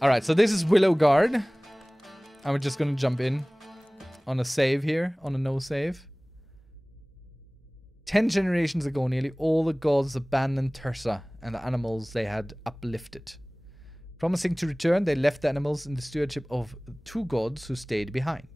Alright, so this is Willow Guard. And we're just gonna jump in on a save here, on a no save. Ten generations ago, nearly all the gods abandoned Tersa and the animals they had uplifted. Promising to return, they left the animals in the stewardship of two gods who stayed behind.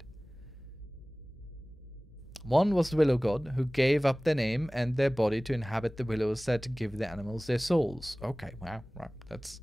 One was the willow god, who gave up their name and their body to inhabit the willows that give the animals their souls. Okay, wow, right, that's...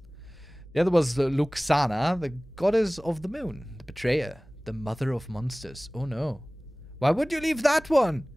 The other was Luxana, the goddess of the moon, the betrayer, the mother of monsters. Oh no. Why would you leave that one?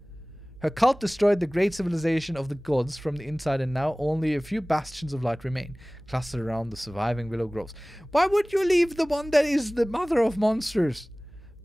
Her cult destroyed the great civilization of the gods from the inside and now only a few bastions of light remain, clustered around the surviving willow groves. Why would you leave the one that is the mother of monsters?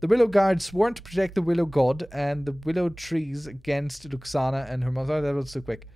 The Willow Guard sworn to protect the Willow God and the Willow Trees against Luxana and her mother. That was too quick.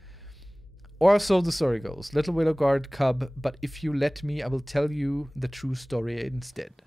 Or so the story goes. Little Willow Guard cub, but if you let me, I will tell you the true story instead.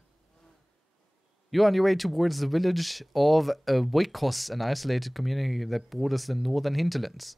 You're on your way towards the village of uh, Wekos, an isolated community that borders the northern hinterlands.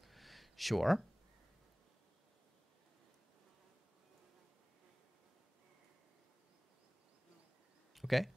Sure. Okay.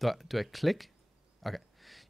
Do I, do I click?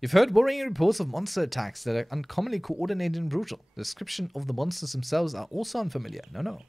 You've heard worrying reports of monster attacks that are uncommonly coordinated and brutal. The description of the monsters themselves are also unfamiliar. No, no.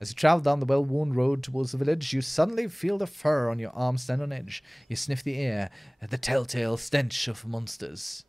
As you travel down the well-worn road towards the village, you suddenly feel the fur on your arm stand on edge. You sniff the air, at the telltale stench of monsters.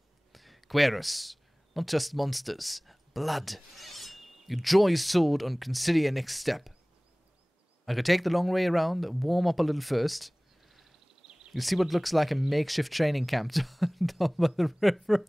Ghweros. Not just monsters. Blood. You draw your sword and consider your next step. I could take the long way around, warm up a little first. You see what looks like a makeshift training camp down by the river.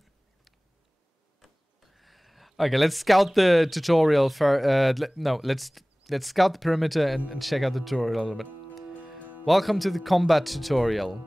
Okay, let's scout the tutorial for. Uh, no, let's let's scout the perimeter and, and check out the tutorial a little bit. Welcome to the combat tutorial.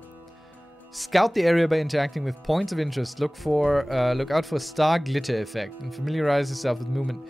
Scout the area by interacting with points of interest. Look for uh, look out for star glitter effect and familiarize yourself with movement.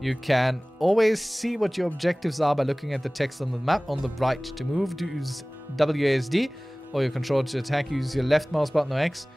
You can always see what your objectives are by looking at the text on the map on the right. To move, to use WASD or your control to attack, use your left mouse button or X.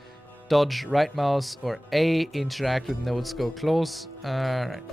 Dodge, right mouse, or A. Interact with nodes, go close. Alright.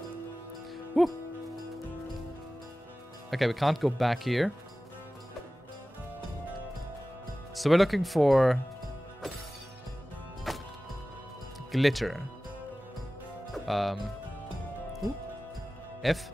Woo! Okay, we can't go back here. So we're looking for... Glitter. Um... F.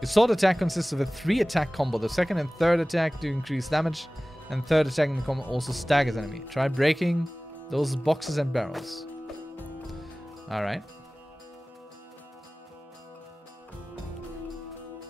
Your sword attack consists of a three attack combo. The second and third attack do increase damage. And third attack in the combat also staggers enemy. Try breaking those boxes and barrels. Alright.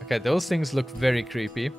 Okay, those things look very creepy.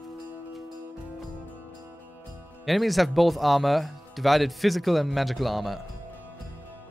Enemies have both armor, divided physical and magical armor.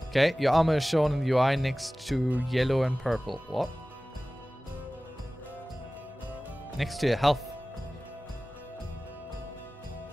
Okay, your armor is shown in the UI next to yellow and purple. What? Next to your health.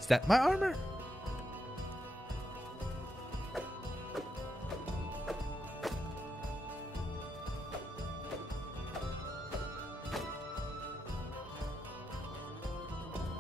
Is that my armor?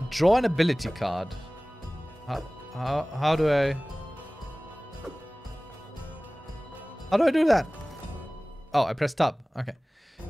Draw an ability card. How, how, how do I... How do I do that? Oh, I pressed tab. Okay.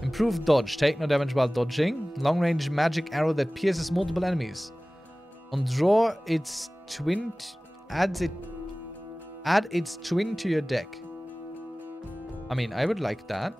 Improve dodge. Take no damage while dodging. Long range magic arrow that pierces multiple enemies. On draw its twin adds it add its twin to your deck. I mean, I would like that.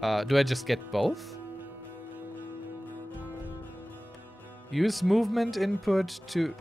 Uh, do I just get both? Use movement input to...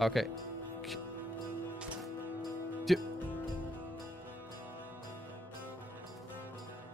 Okay.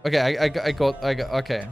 Okay, I, I, I got, I got, okay.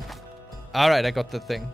Alright, I got the thing.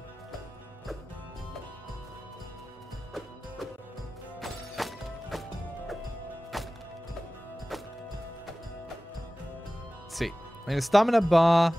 Let's see. I mean, stamina bar,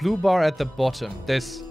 blue bar at the bottom. This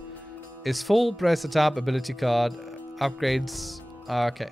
is full, press the tab, ability card, upgrades. Okay.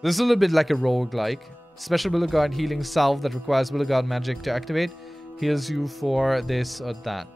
This is a little bit like a rogue-like. Special Willow Guard healing salve that requires Willow Guard magic to activate. Heals you for this or that.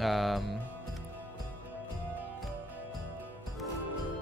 Um,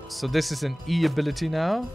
so this is an E ability now.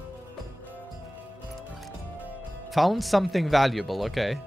Found something valuable. Okay.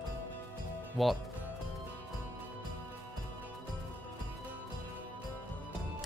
What?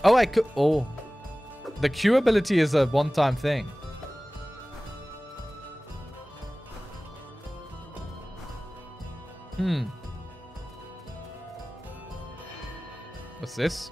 Oh, I could... Oh. The Q ability is a one-time thing. Hmm. What's this?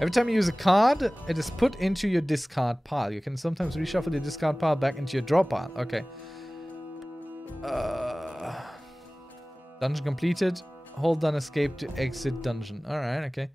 Every time you use a card, it is put into your discard pile. You can sometimes reshuffle the discard pile back into your draw pile. Okay. Uh, dungeon completed. Hold down escape to exit dungeon. Alright, okay.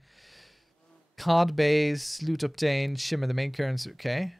Card base, loot obtained, shimmer the main currency. Okay.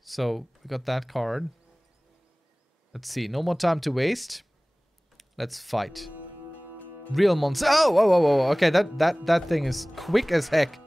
So, we got that card. Let's see. No more time to waste. Let's fight. Real monster. Oh, whoa, whoa, whoa. Okay, that, that, that thing is quick as heck.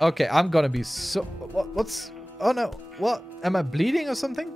Okay, I'm gonna be so... What, what's... Oh, no. What? Am I bleeding or something?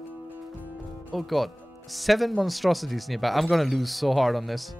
Oh, God. Seven monstrosities nearby. I'm gonna lose so hard on this.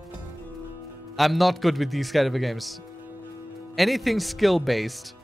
I'm not good with these kind of games. Anything skill-based.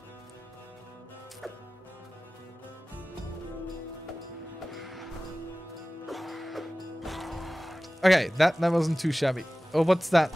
Okay, that, that wasn't too shabby. Oh, what's that?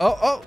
Oh, oh!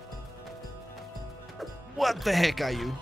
What the heck are you?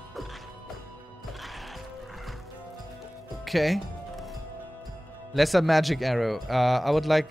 Okay. Lesser magic arrow. Uh, I would like...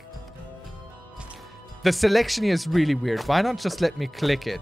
The selection here is really weird. Why not just let me click it?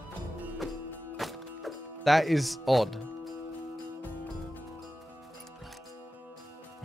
That is odd.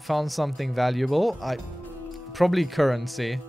Found something valuable. I Probably currency.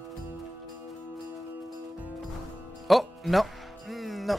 No. No.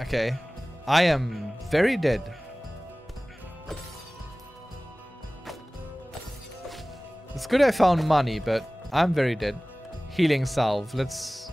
Okay. I am very dead. It's good I found money, but I'm very dead. Healing salve. Let's...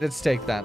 Let's take that.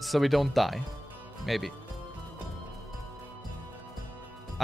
So we don't die. Maybe.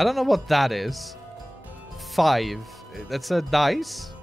I don't know what that is. Five. That's a dice?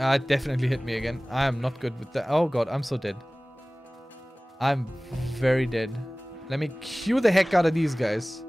Ah, it definitely hit me again. I am not good with that. Oh god, I'm so dead. I'm very dead. Let me cue the heck out of these guys.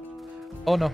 Oh no.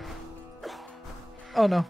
Oh no.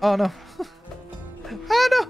Oh no. oh no.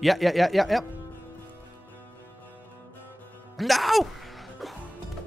Yeah, yeah, yeah, yeah, yeah.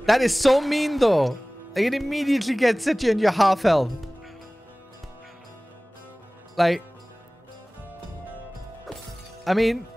That is so mean though. Like it immediately gets at you and you're half health. Like I mean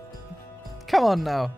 come on now.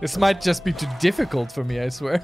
This might just be too difficult for me, I swear.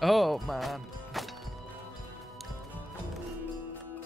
Oh man.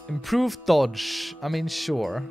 Improved dodge. I mean, sure.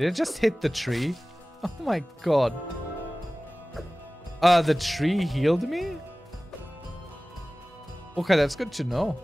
Did it just hit the tree? Oh my god. Uh, the tree healed me? Okay, that's good to know.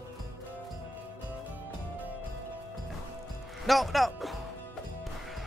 No, no!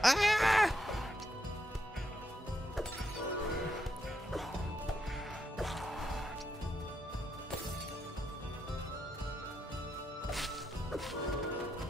Ah!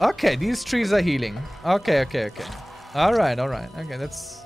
Okay, these trees are healing. Okay, okay, okay. All right, all right. Okay, that's...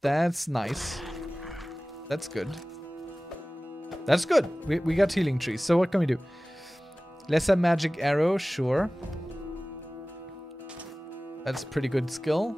That's nice. That's good. That's good. We, we got healing trees. So what can we do? Lesser magic arrow, sure. That's pretty good skill.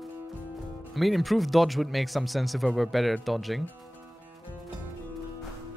I mean, improved dodge would make some sense if I were better at dodging.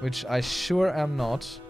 Which I sure am not.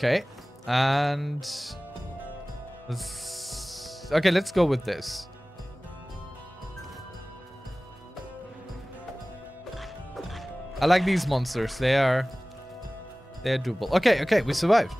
Okay. And... Let's... Okay, let's go with this. I like these monsters. They are... They are doable. Okay, okay, we survived.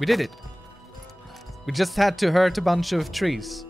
We did it. We just had to hurt a bunch of trees.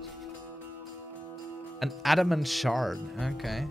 An adamant shard. Okay.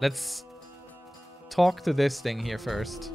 Let's talk to this thing here first.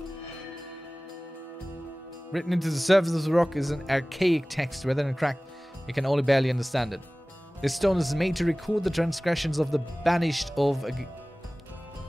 Written into the surface of the rock is an archaic text rather than cracked. You can only barely understand it. This stone is made to record the transgressions of the banished of ag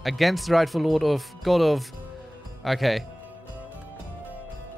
against the rightful lord of god of. Okay.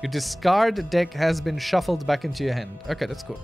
Your discard deck has been shuffled back into your hand. Okay, that's cool.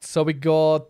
So we got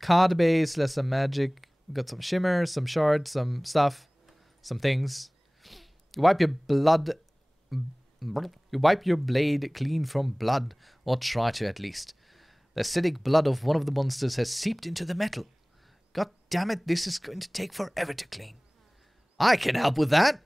card base, lesser magic. We got some shimmer, some shards, some stuff, some things. You wipe your blood. You wipe your blade clean from blood, or try to at least. The acidic blood of one of the monsters has seeped into the metal. God damn it, this is going to take forever to clean. I can help with that.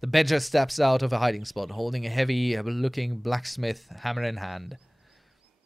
The badger steps out of a hiding spot, holding a heavy-looking blacksmith hammer in hand.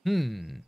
Hmm.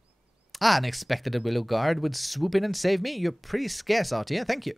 I unexpected a willow guard would swoop in and save me. You're pretty scarce out here, thank you.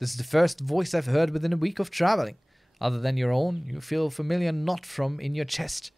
This is the first voice I've heard within a week of traveling. Other than your own, you feel familiar not from in your chest,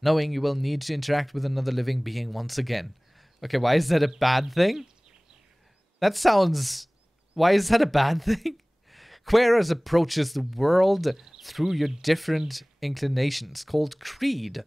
knowing you will need to interact with another living being once again. Okay, why is that a bad thing? That sounds... Why is that a bad thing? Ghweros approaches the world through your different inclinations, called creed.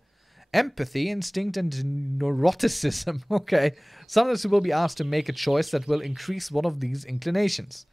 Empathy, instinct, and neuroticism. Okay. Sometimes you will be asked to make a choice that will increase one of these inclinations.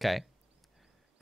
Okay.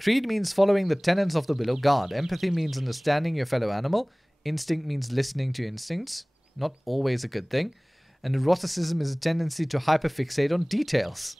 Creed means following the tenets of the Willow God. Empathy means understanding your fellow animal. Instinct means listening to instincts. Not always a good thing. And neuroticism is a tendency to hyperfixate on details.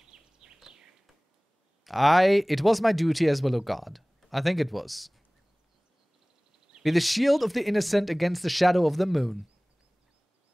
I... It was my duty as Willow God. I think it was. Be the shield of the innocent against the shadow of the moon.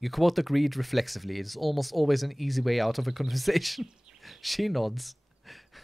You quote the creed reflexively. It is almost always an easy way out of a conversation. she nods.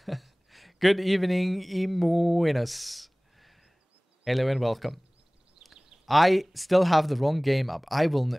Good evening, Imuinus. Hello and welcome. I still have the wrong game up. I will...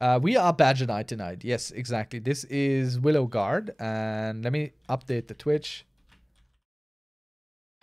Uh, we are Badger Knight tonight. Yes, exactly. This is Willow Guard. And let me update the Twitch.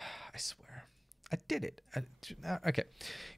I swear. I did it. I, uh, okay.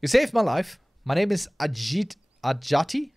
You saved my life. My name is Ajit Ajati.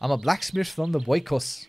I'm a blacksmith from the Voikos.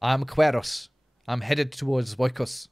I'm Ghweros. I'm headed towards Voikos.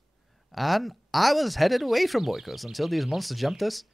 And I was headed away from Voikos until these monsters jumped us.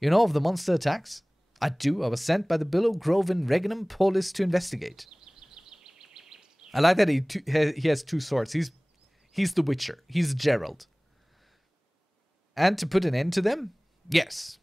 You know of the monster attacks? I do. I was sent by the Willow Grove in Regnum Polis to investigate. I like that he he has two swords. He's he's the Witcher. He's Gerald. And to put an end to them? Yes.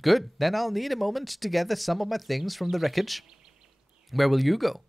Good. Then I'll need a moment to gather some of my things from the wreckage. Where will you go?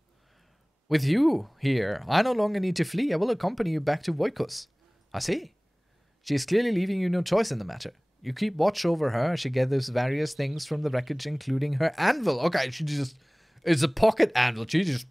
With you here. I no longer need to flee. I will accompany you back to Voikos. I see. She is clearly leaving you no choice in the matter. You keep watch over her. As she gathers various things from the wreckage, including her anvil. Okay, she just... It's a pocket anvil. She just...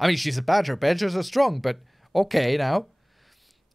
I mean, she's a badger. Badgers are strong, but... Okay, now.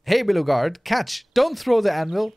Hey, Willowguard, catch. Don't throw the anvil.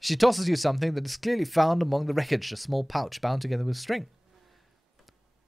She tosses you something that is clearly found among the wreckage. A small pouch bound together with string.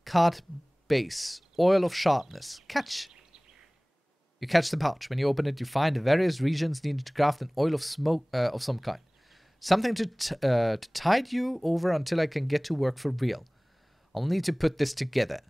Card base. Oil of sharpness. Catch. You catch the pouch. When you open it, you find the various regions needed to craft an oil of smoke uh, of some kind. Something to, uh, to tide you over until I can get to work for real. I'll need to put this together.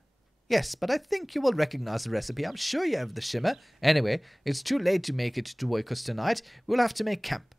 Yes, but I think you will recognize the recipe. I'm sure you have the shimmer. Anyway, it's too late to make it to Voikos tonight. We'll have to make camp.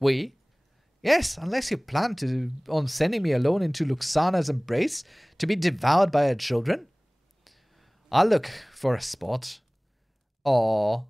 We? Yes, unless you plan to on sending me alone into Luxana's embrace to be devoured by her children. I'll look for a spot. Oh,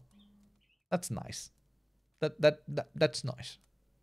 that's nice. That, that that that's nice.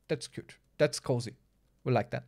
That's cute. That's cozy. We like that.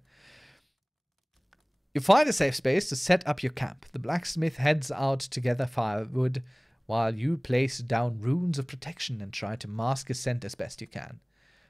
You find a safe space to set up your camp. The blacksmith heads out to gather firewood while you place down runes of protection and try to mask his scent as best you can.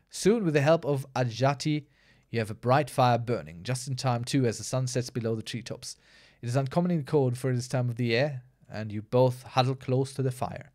Soon, with the help of Ajati, you have a bright fire burning, just in time too as the sun sets below the treetops. It is uncommonly cold for this time of the year, and you both huddle close to the fire.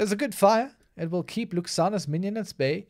There's a good fire. It will keep Luxana's minion at bay.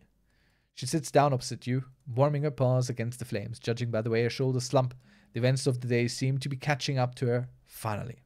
She sits down opposite you, warming her paws against the flames. Judging by the way her shoulders slump, the events of the day seem to be catching up to her, finally.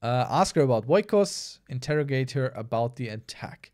Uh, ask her about Voikos. Interrogate her about the attack.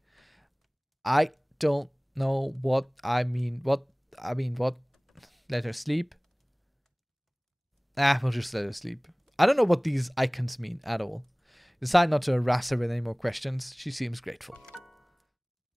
I don't know what I mean. What I mean, what? Let her sleep. Ah, we'll just let her sleep. I don't know what these icons mean at all. Decide not to harass her with any more questions. She seems grateful.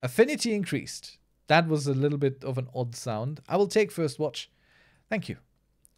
Affinity increased. That was a little bit of an odd sound. I will take first watch. Thank you.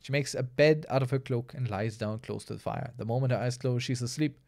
She makes a bed out of her cloak and lies down close to the fire. The moment her eyes close, she's asleep.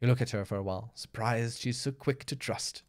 You look at her for a while, surprised she's so quick to trust.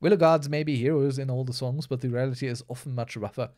Willow gods may be heroes in all the songs, but the reality is often much rougher.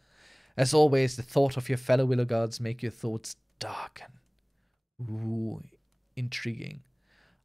As always, the thought of your fellow willow gods make your thoughts darken. Ooh, intriguing.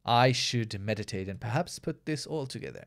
I should meditate and perhaps put this all together.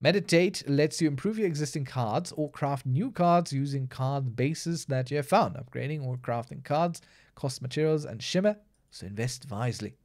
Meditate lets you improve your existing cards or craft new cards using card bases that you have found. Upgrading or crafting cards cost materials and shimmer, so invest wisely.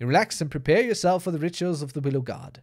Relax and prepare yourself for the rituals of the Willow God.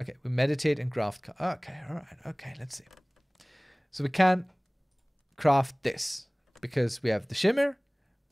Okay, we meditate and craft. Okay, all right. Okay, let's see. So we can craft this because we have the shimmer,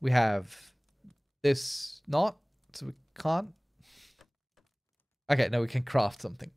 we have this not, so we can't. Okay, now we can craft something.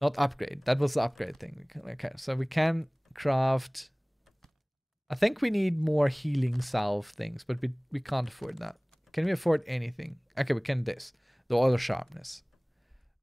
Not upgrade. That was the upgrade thing. Okay, so we can craft... I think we need more healing salve things, but we, we can't afford that. Can we afford anything? Okay, we can this. The oil sharpness.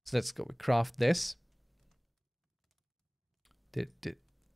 So let's go. We craft this. Did, did,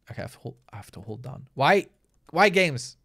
okay, I have, to hold, I have to hold down. Why? Why games?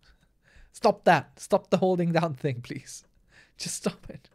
Stop that. Stop the holding down thing, please. Just stop it.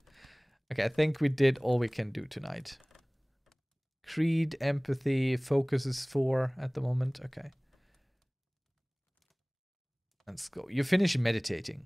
Okay, I think we did all we can do tonight. Creed, empathy, focus is four at the moment. Okay. Let's go. You finish meditating.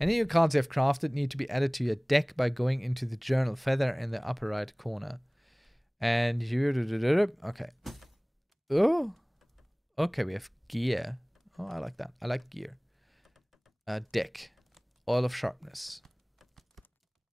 Any of your cards you have crafted need to be added to your deck by going into the journal feather in the upper right corner. And you... Okay. Oh. Okay, we have gear. Oh, I like that. I like gear. Uh, deck. Oil of sharpness.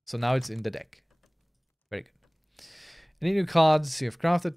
So now it's in the deck. Very good. Any new cards you have crafted?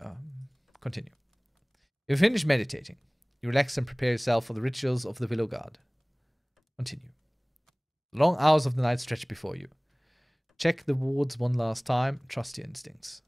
Um, continue. You finish meditating. You relax and prepare yourself for the rituals of the Willow God. Continue. Long hours of the night stretch before you. Check the wards one last time. Trust your instincts.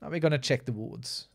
Now we're going to check the wards.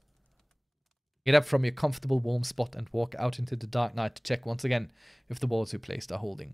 Get up from your comfortable warm spot and walk out into the dark night to check once again if the wards you placed are holding.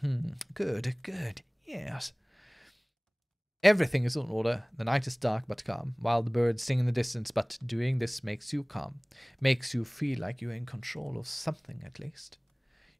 Hmm, good, good, yes. Everything is in order. The night is dark but calm, while the birds sing in the distance, but doing this makes you calm, makes you feel like you're in control of something at least.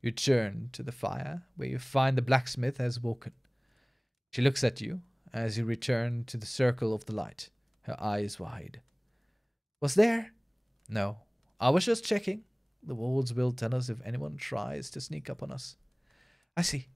You turn to the fire, where you find the blacksmith has woken. She looks at you as you return to the circle of the light, her eyes wide. Was there? No. I was just checking. The walls will tell us if anyone tries to sneak up on us. I see.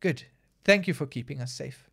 Good. Thank you for keeping us safe.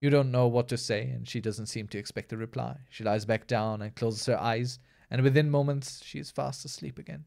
You don't know what to say, and she doesn't seem to expect a reply. She lies back down and closes her eyes, and within moments she is fast asleep again.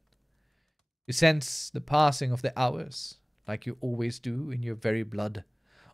You sense the passing of the hours, like you always do in your very blood.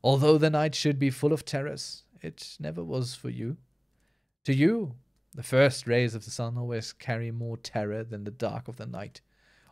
Although the night should be full of terrors, it never was for you. To you, the first rays of the sun always carry more terror than the dark of the night,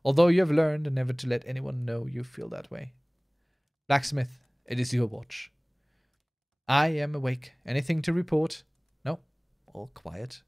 although you have learned never to let anyone know you feel that way. Blacksmith, it is your watch. I am awake. Anything to report? No. All quiet.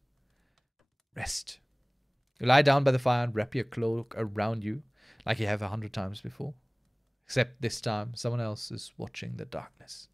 Rest. You lie down by the fire and wrap your cloak around you like you have a hundred times before. Except this time, someone else is watching the darkness.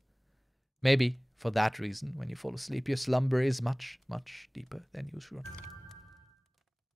Maybe, for that reason, when you fall asleep, your slumber is much, much deeper than usual.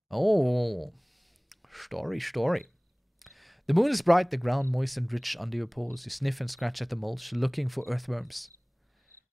Oh, story, story. The moon is bright, the ground moist and rich under your paws. You sniff and scratch at the mulch, looking for earthworms.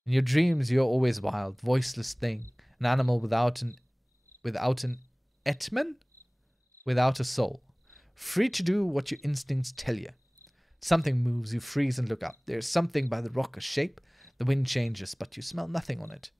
In your dreams, you're always wild, voiceless thing, an animal without an, without an etman, without a soul, free to do what your instincts tell you. Something moves, you freeze and look up. There's something by the rock, a shape. The wind changes, but you smell nothing on it.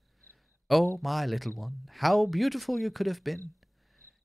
Oh, my little one, how beautiful you could have been.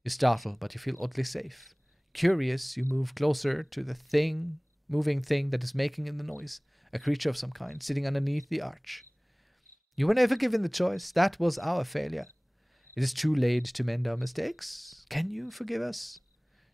You startle, but you feel oddly safe. Curious, you move closer to the thing, moving thing that is making in the noise, a creature of some kind, sitting underneath the arch. You were never given the choice. That was our failure. It is too late to mend our mistakes. Can you forgive us?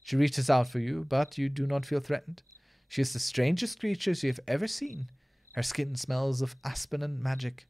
She reaches out for you, but you do not feel threatened. She is the strangest creature you have ever seen. Her skin smells of aspen and magic.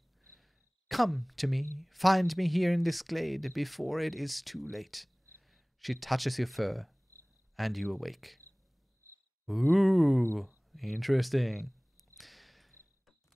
Come to me. Find me here in this glade before it is too late. She touches your fur, and you awake. Ooh, interesting.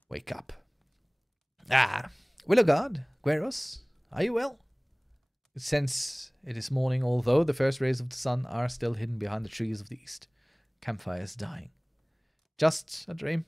Wake up. Ah, Willow God, Ghweros, are you well? Since it is morning, although the first rays of the sun are still hidden behind the trees of the east. Campfire is dying. Just a dream.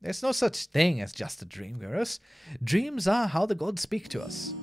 There's no such thing as just a dream, Ghweros. Dreams are how the gods speak to us.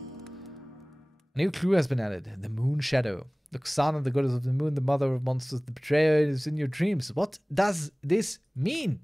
A new clue has been added. The moon shadow. Luxana, the goddess of the moon, the mother of monsters, the betrayer is in your dreams. What does this mean?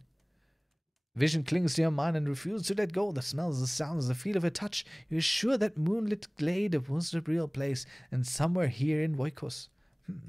Vision clings to your mind and refuses to let go. The smells, the sounds, the feel of a touch. You're sure that moonlit glade was the real place and somewhere here in Voikos. Hmm.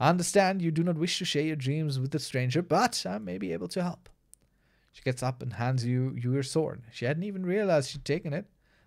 I understand you do not wish to share your dreams with the stranger, but I may be able to help. She gets up and hands you, you your sword. She hadn't even realized she'd taken it.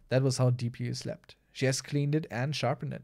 That was how deeply you slept. She has cleaned it and sharpened it.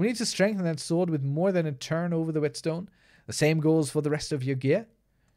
And we need to strengthen that sword with more than a turn over the whetstone. The same goes for the rest of your gear.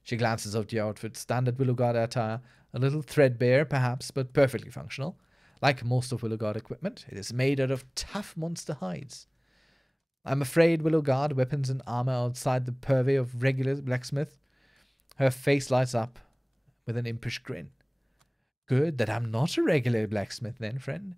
She glances over the outfit, standard Willowguard attire, a little threadbare perhaps, but perfectly functional. Like most of Willow Guard equipment, it is made out of tough monster hides. I'm afraid Willow Guard weapons and armor outside the purvey of regular blacksmith. Her face lights up with an impish grin. Good that I'm not a regular blacksmith then, friend.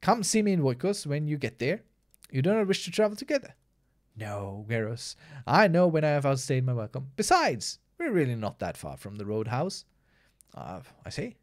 Come see me in Voikos when you get there. You do not wish to travel together? No, Ghweros. I know when I have outstayed my welcome. Besides, we're really not that far from the roadhouse. Uh, I see.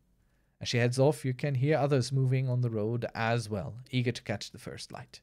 As she heads off, you can hear others moving on the road as well, eager to catch the first light.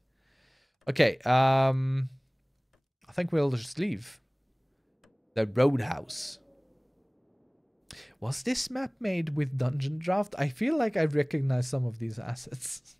Okay, um, I think we'll just leave. The roadhouse. Was this map made with Dungeon Draft? I feel like I recognize some of these assets.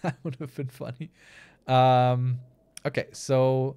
that would have been funny. Um, okay, so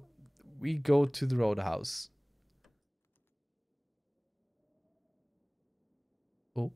we go to the roadhouse. Oh.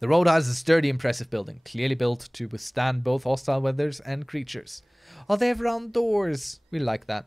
The roadhouse is a sturdy, impressive building, clearly built to withstand both hostile weathers and creatures. Oh, they have round doors. We like that.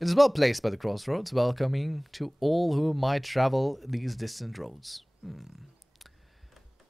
It is well placed by the crossroads, welcoming to all who might travel these distant roads. Hmm.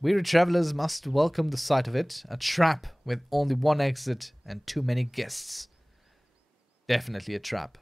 Weary travelers must welcome the sight of it, a trap with only one exit and too many guests. Definitely a trap.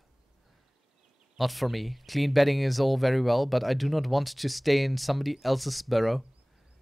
Not for me. Clean bedding is all very well, but I do not want to stay in somebody else's burrow.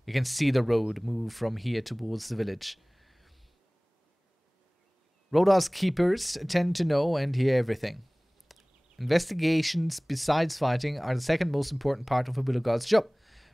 You can see the road move from here towards the village. Roadhouse keepers tend to know and hear everything. Investigations, besides fighting, are the second most important part of a Willow job.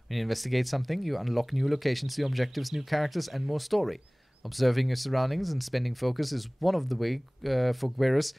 When you investigate something, you unlock new locations, new objectives, new characters, and more story. Observing your surroundings and spending focus is one of the way uh, for Ghweros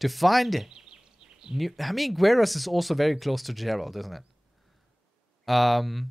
to find new... I mean, Ghweros is also very close to Gerald, isn't it? Um,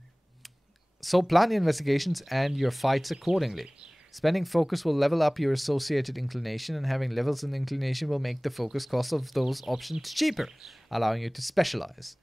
so plan your investigations and your fights accordingly. Spending focus will level up your associated inclination, and having levels in inclination will make the focus cost of those options cheaper, allowing you to specialize.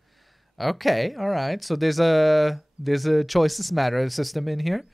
Okay, all right. So there's a there's a choices matter system in here.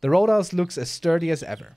The roadhouse looks as sturdy as ever.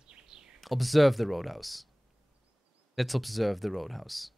Observe the roadhouse. Let's observe the roadhouse.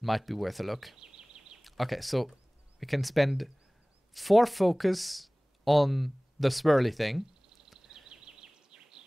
Might be worth a look. Okay, so we can spend four focus on the swirly thing.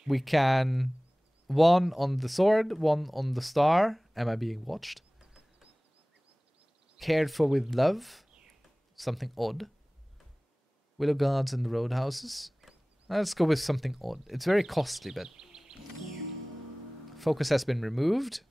We can one on the sword, one on the star. Am I being watched? Cared for with love. Something odd. Willow guards and the roadhouses. Let's go with something odd. It's very costly, but... Focus has been removed.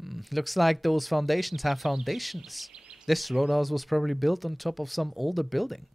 Hmm, looks like those foundations have foundations. This roadhouse was probably built on top of some older building.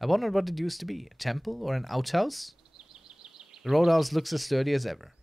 I wonder what it used to be. A temple or an outhouse? The roadhouse looks as sturdy as ever.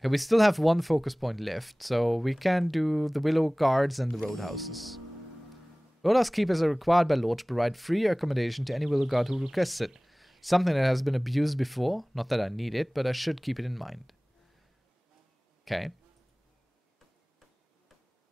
Okay, we still have one focus point left, so we can do the willow guards and the roadhouses. Roadhouse keepers are required by law to provide free accommodation to any willow guard who requests it. Something that has been abused before. Not that I need it, but I should keep it in mind. Okay.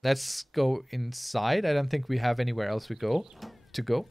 Let's go inside. I don't think we have anywhere else we go to go.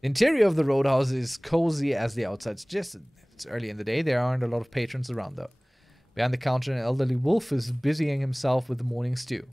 The interior of the roadhouse is cozy as the outside suggested. It's early in the day. There aren't a lot of patrons around, though. Behind the counter, an elderly wolf is busying himself with the morning stew.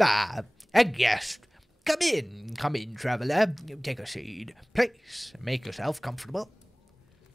Ah, a guest. Come in, come in, traveller. Take a seat. Please, make yourself comfortable.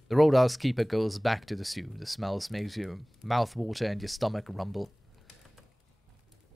The roadhouse keeper goes back to the stew. The smells makes your mouth water and your stomach rumble.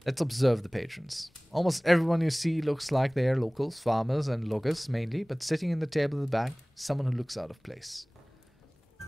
Let's observe the patrons. Almost everyone you see looks like they are locals, farmers and loggers mainly, but sitting in the table at the back, someone who looks out of place.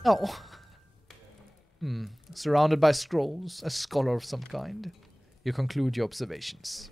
Oh. Hmm. Surrounded by scrolls, a scholar of some kind. You conclude your observations.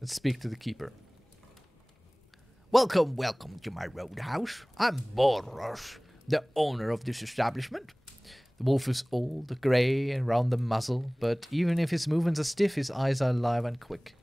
Let's speak to the keeper. Welcome, welcome to my roadhouse. I'm Boros, the owner of this establishment. The wolf is old, grey, and round the muzzle, but even if his movements are stiff, his eyes are alive and quick.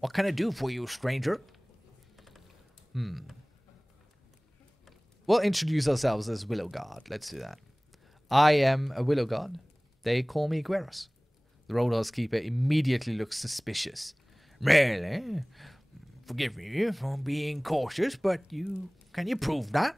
What can I do for you, stranger? Hmm. We'll introduce ourselves as Willow Guard. Let's do that. I am a Willow Guard. They call me Ghweros. The roadhouse keeper immediately looks suspicious. Really? Eh, forgive me for being cautious, but you can you prove that?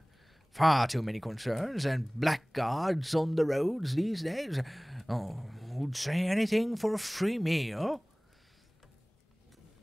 Far too many concerns and blackguards on the roads these days. Oh, would say anything for a free meal.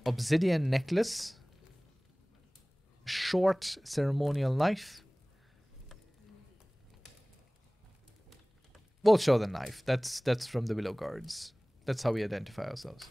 Obsidian necklace. Short ceremonial knife. We'll show the knife. That's that's from the Willow Guards. That's how we identify ourselves.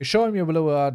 You show him your Willow uh,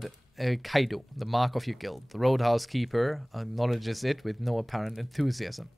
Kaido, the mark of your guild. The roadhouse keeper acknowledges it with no apparent enthusiasm.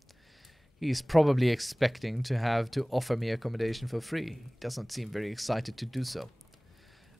He's probably expecting to have to offer me accommodation for free. He doesn't seem very excited to do so.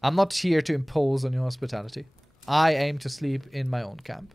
I'm not here to impose on your hospitality. I aim to sleep in my own camp.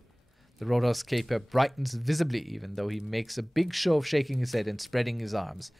The roadhouse keeper brightens visibly even though he makes a big show of shaking his head and spreading his arms.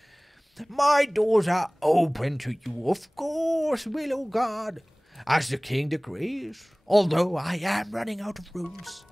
My doors are open to you, of course, Willow Guard, as the king decrees, although I am running out of rooms.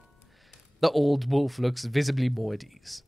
The old wolf looks visibly more at ease.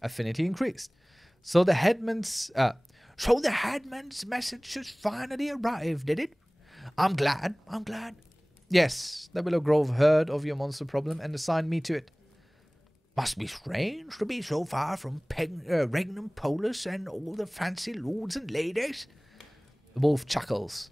Affinity increased. So the headman's uh, so the headman's message has finally arrived, did it? I'm glad, I'm glad. Yes, the Willow Grove heard of your monster problem and assigned me to it. Must be strange to be so far from Peg- uh, Regnum Polus and all the fancy lords and ladies. The wolf chuckles.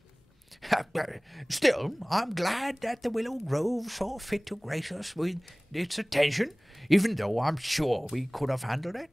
Still, I'm glad that the Willow Grove saw fit to grace us with its attention, even though I'm sure we could have handled it.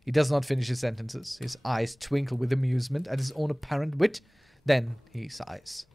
He does not finish his sentences. His eyes twinkle with amusement at his own apparent wit. Then he sighs.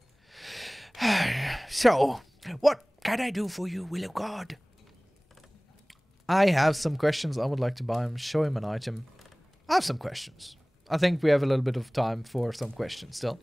so, what can I do for you, Willow God? I have some questions I would like to buy him. Show him an item. I have some questions. I think we have a little bit of time for some questions still.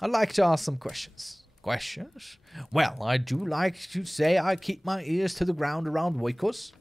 I'd like to ask some questions. Questions? Well, I do like to say I keep my ears to the ground around Voikos.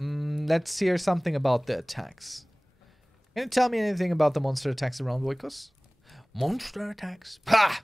Mm, let's hear something about the attacks. Can you tell me anything about the monster attacks around Voikos? Monster attacks? Pah!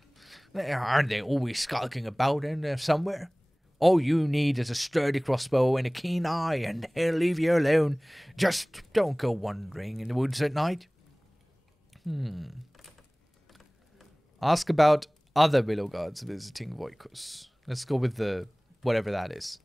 Aren't they always skulking about in there somewhere? All you need is a sturdy crossbow and a keen eye, and he'll leave you alone. Just don't go wandering in the woods at night. Hmm. Ask about other Willow Guards visiting Voikos. Let's go with the whatever that is.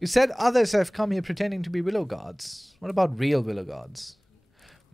You said others have come here pretending to be Willow Guards. What about real Willow Guards?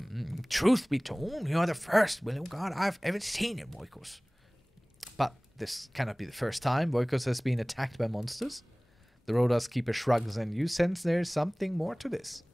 Mm, truth be told, you're the first Willow Guard I've ever seen in Voikos. But this cannot be the first time Voikos has been attacked by monsters. The Roadhouse Keeper shrugs and you sense there's something more to this.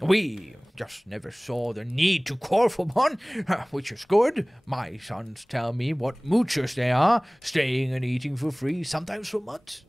We just never saw the need to call for one, which is good. My sons tell me what moochers they are, staying and eating for free, sometimes for months.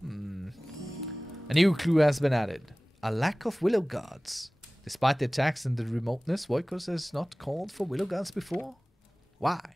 Hmm. A new clue has been added. A lack of willow guards. Despite the attacks and the remoteness, Voikos has not called for willow guards before. Why?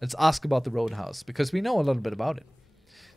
Let's ask about the roadhouse, because we know a little bit about it.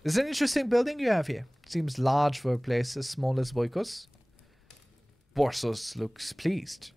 Is an interesting building you have here. Seems large for a place as small as Voikos. Borsos looks pleased.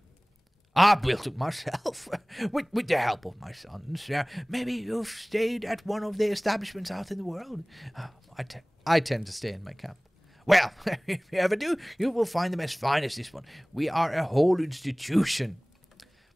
I built it myself, with, with the help of my sons. Uh, maybe you've stayed at one of the establishments out in the world. Uh, I, te I tend to stay in my camp. Well, if you ever do, you will find them as fine as this one. We are a whole institution.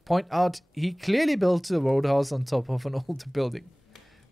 Point out, he clearly built the roadhouse on top of an older building.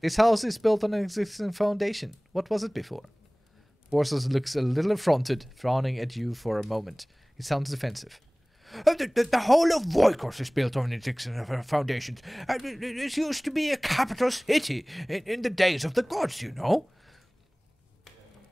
This house is built on an existing foundation. What was it before? Borsos looks a little affronted, frowning at you for a moment. He sounds defensive. Uh, the, the, the, whole of Voikos is built on existing foundations. Uh, this used to be a capital city in, in the days of the gods, you know.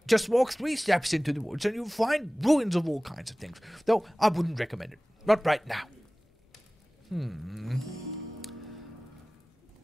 Just walk three steps into the woods and you'll find ruins of all kinds of things. Though I wouldn't recommend it. Not right now. Hmm.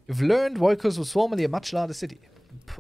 You've learned Voikos was formerly a much larger city,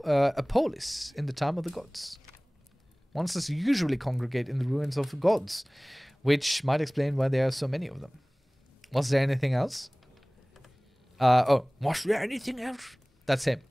uh, a polis in the time of the gods. Monsters usually congregate in the ruins of the gods, which might explain why there are so many of them. Was there anything else? Uh, oh, Was there anything else? that's him.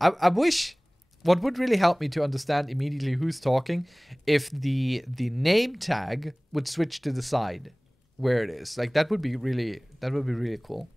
I, I wish what would really help me to understand immediately who's talking if the the name tag would switch to the side where it is. Like that would be really that would be really cool.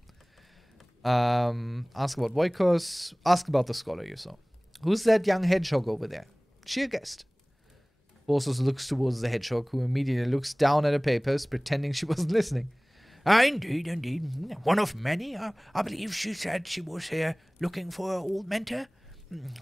Um, ask about Voikos. Ask about the scholar you saw. Who's that young hedgehog over there? A guest. Borsos looks towards the hedgehog, who immediately looks down at her papers, pretending she wasn't listening. Ah, indeed, indeed. One of many. I, I believe she said she was here looking for her old mentor.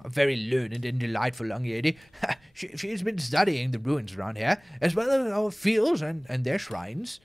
A very learned and delightful young lady. she, she's been studying the ruins around here, as well as our fields and, and their shrines.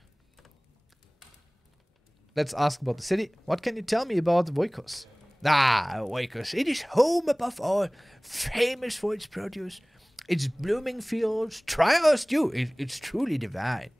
Let's ask about the city. What can you tell me about Voikos? Ah, Voikos, it is home above all, famous for its produce, its blooming fields. Try our it, it's truly divine.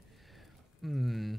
Hmm.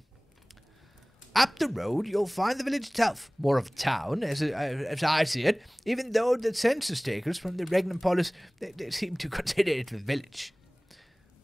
Up the road, you'll find the village itself, more of a town, as, uh, as I see it, even though the census takers from the Regnum Polis, they, they seem to consider it a village.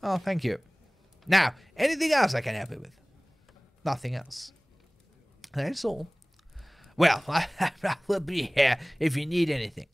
Oh, thank you. Now, anything else I can help you with? Nothing else. That's all. Well, I, I will be here if you need anything.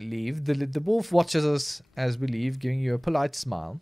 Leave. The, the wolf watches us as we leave, giving you a polite smile.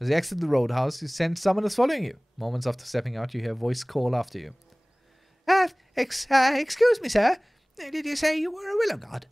As you exit the roadhouse, you sense someone is following you. Moments after stepping out, you hear a voice call after you. Uh, ex- uh, excuse me, sir. Did you say you were a willow guard?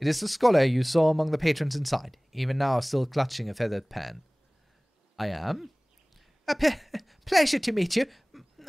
It is the scholar you saw among the patrons inside, even now still clutching a feathered pen. I am? A pleasure to meet you.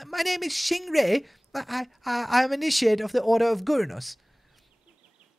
My name is Xing Rei. I, I, I am initiate of the Order of Gurnos.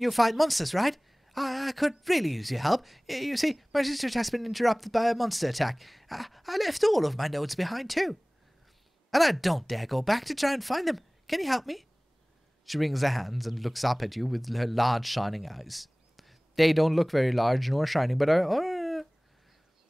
You fight monsters, right? I, I could really use your help. You see, my sister has been interrupted by a monster attack. I, I left all of my notes behind, too. And I don't dare go back to try and find them. Can you help me? She wrings her hands and looks up at you with her large shining eyes. They don't look very large nor shining, but are. are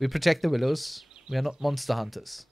we protect the willows. We are not monster hunters.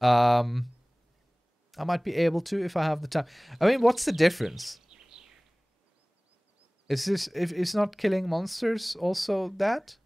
Um, I might be able to if I have the time. I mean, what's the difference? Is this if it's not killing monsters also that?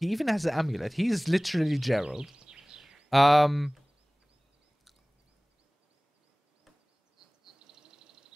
He even has an amulet. He's literally Geralt. Um.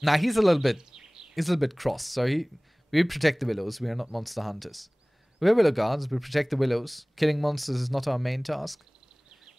Now he's a little bit, he's a little bit cross. So he, we protect the willows. We are not monster hunters. We're willow guards. We protect the willows. Killing monsters is not our main task.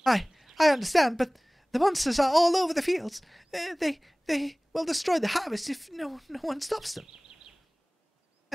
I I understand, but the monsters are all over the fields. Uh, they they will destroy the harvest if no no one stops them.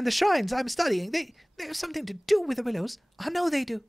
And the shrines I'm studying, they they have something to do with the willows. I know they do.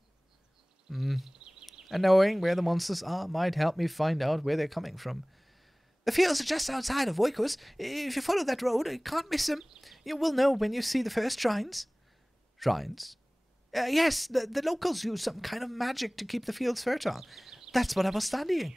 And knowing where the monsters are might help me find out where they're coming from. The fields are just outside of Voikos. If you follow that road, you can't miss them. You will know when you see the first shrines. Shrines. Uh, yes, the, the locals use some kind of magic to keep the fields fertile. That's what I was studying.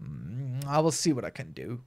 Mm, I will see what I can do.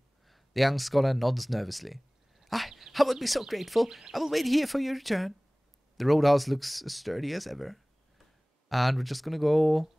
The young scholar nods nervously. I, would be so grateful. I will wait here for your return. The roadhouse looks as sturdy as ever. And we're just gonna go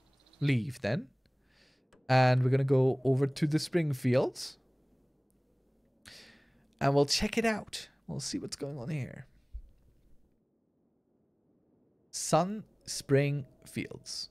leave then. And we're gonna go over to the Springfields. And we'll check it out. We'll see what's going on here. Sun Spring Fields.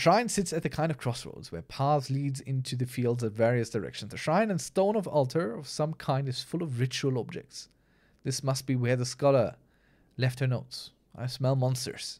Shrine sits at the kind of crossroads where paths leads into the fields at various directions. The shrine and stone of altar of some kind is full of ritual objects. This must be where the scholar left her notes. I smell monsters.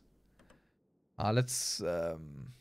Uh, let's um,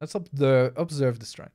let's observe, observe the shrine.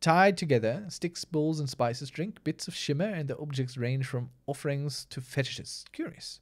Tied together, sticks, bowls, and spices drink bits of shimmer, and the objects range from offerings to fetishes. Curious.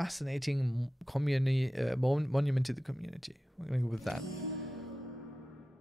Fascinating community uh, mon- monument to the community. We're gonna go with that.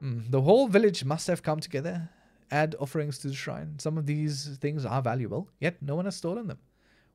Mm, the whole village must have come together, add offerings to the shrine. Some of these things are valuable, yet no one has stolen them.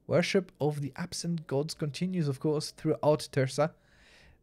Worship of the absent gods continues, of course, throughout Tersa,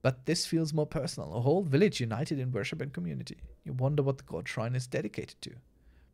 but this feels more personal. A whole village united in worship and community. You wonder what the god shrine is dedicated to.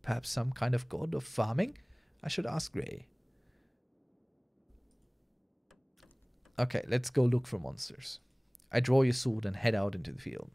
Perhaps some kind of god of farming? I should ask Gray. Okay, let's go look for monsters. I draw your sword and head out into the field.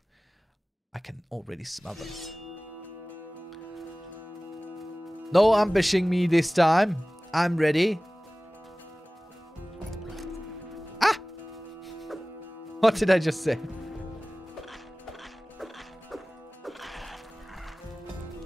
I can already smell them. No ambushing me this time. I'm ready. Ah! What did I just say?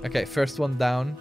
Okay, first one down.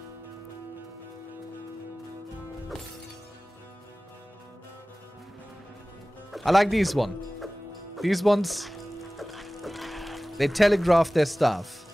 I like these one. These ones, they telegraph their stuff.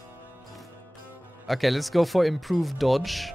Okay, let's go for improved dodge.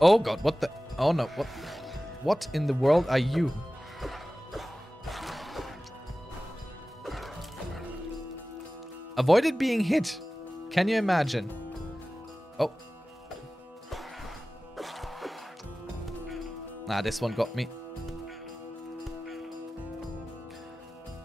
Oh god, what the... Oh no, what... What in the world are you? Avoided being hit. Can you imagine? Nah, this one got me.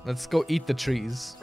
Let's go eat the trees.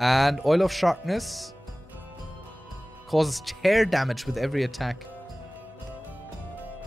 And Oil of Sharpness causes tear damage with every attack.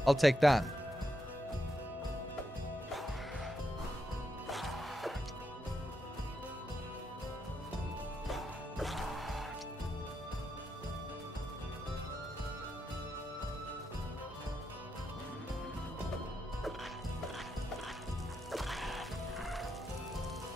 I'll take that.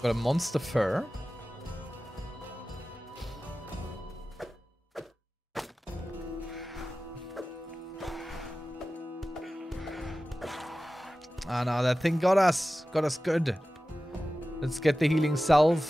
Got a monster fur. Ah, no, that thing got us. Got us good. Let's get the healing salve.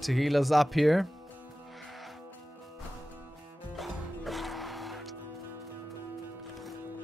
To heal us up here.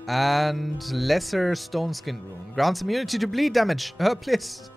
And lesser stone skin Grants immunity to bleed damage. Uh, please.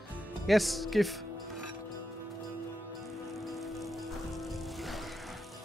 Yes, give.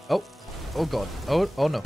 Oh. Oh god. Oh, oh no.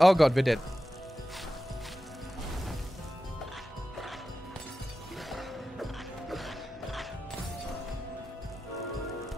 Oh god, we're dead.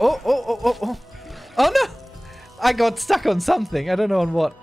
Oh, oh, oh, oh, oh. Oh no! I got stuck on something. I don't know on what.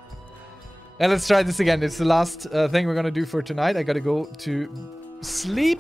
And let's try this again. It's the last uh, thing we're gonna do for tonight. I gotta go to sleep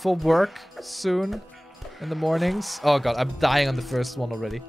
for work soon in the mornings. Oh god, I'm dying on the first one already.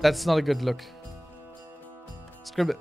That's not a good look. Scribble.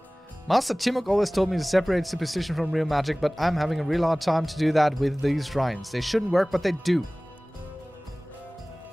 Master Timok always told me to separate superstition from real magic, but I'm having a real hard time to do that with these shrines. They shouldn't work, but they do.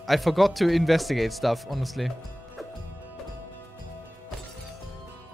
I forgot to investigate stuff, honestly.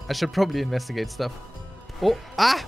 I should probably investigate stuff. Oh, ah!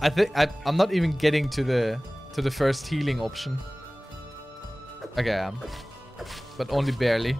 I think I, I'm not even getting to the to the first healing option. Okay, I am, but only barely.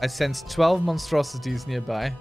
I sense 12 monstrosities nearby.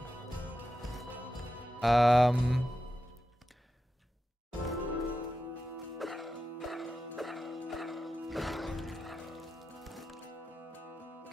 Um.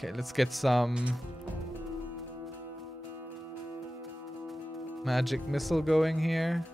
Okay, let's get some magic missile going here.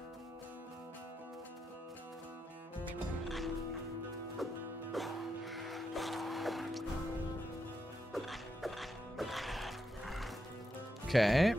Okay.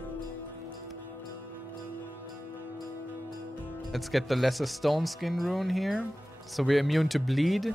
Let's get the lesser stone skin rune here. So we're immune to bleed.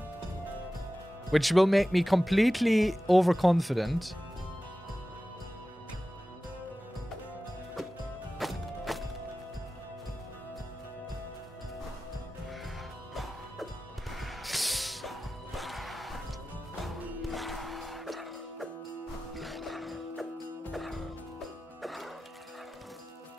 Which will make me completely overconfident.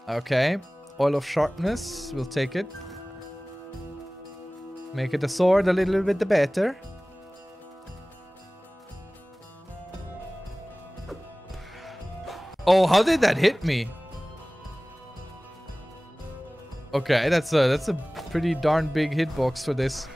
Okay. Oil of sharpness. We'll take it. Make it a sword a little bit the better. Oh, how did that hit me? Okay, that's a that's a pretty darn big hitbox for this.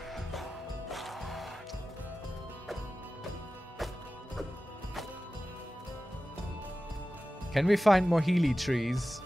Can we find more Healy trees?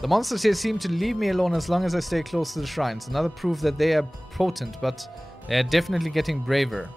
The monsters here seem to leave me alone as long as I stay close to the shrines. Another proof that they are potent, but they are definitely getting braver.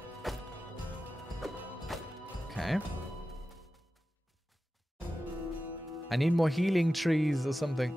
Okay. I need more healing trees or something.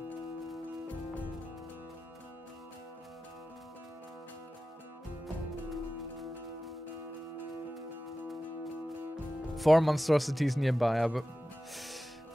Four monstrosities nearby, but,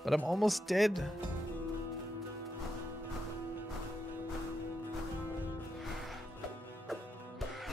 but I'm almost dead.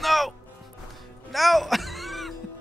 No! No!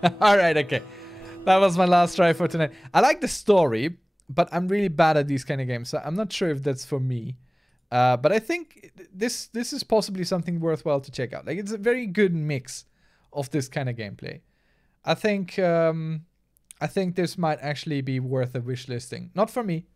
Alright, okay. That was my last try for tonight. I like the story, but I'm really bad at these kind of games, so I'm not sure if that's for me. Uh, but I think this this is possibly something worthwhile to check out. Like it's a very good mix of this kind of gameplay. I think um, I think this might actually be worth a wish listing. Not for me,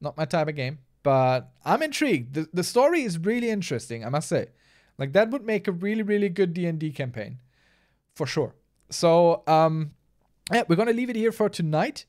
not my type of game, but I'm intrigued. The the story is really interesting, I must say. Like that would make a really really good D&D campaign. For sure. So, um yeah, we're going to leave it here for tonight.